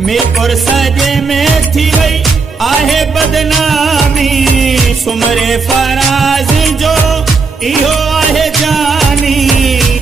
मीरपुर सजे में थी वई आहे बदनामी, सुमरे फराज़ जो इहो आहे जानी।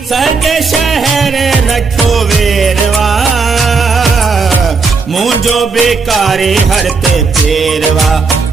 सॼे शहर रखो वेरवा मुझो बेकारे हरते फेरवा।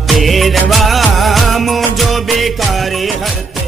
फेरवा मुझो बेकारे हरते